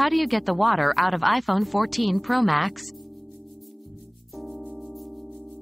How do you get the water out of iPhone 14 Pro Max?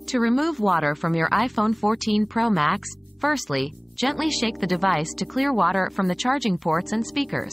To remove water from your iPhone 14 Pro Max, firstly, gently shake the device to clear water from the charging ports and speakers.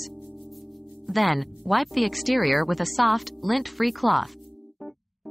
Then, wipe the exterior with a soft, lint-free cloth.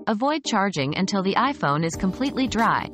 Avoid charging until the iPhone is completely dry.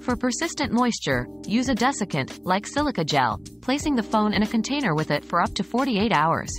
For persistent moisture, use a desiccant, like silica gel, placing the phone in a container with it for up to 48 hours.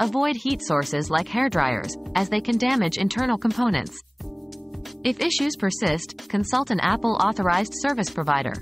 Avoid heat sources like hair dryers, as they can damage internal components. If issues persist, consult an Apple authorized service provider.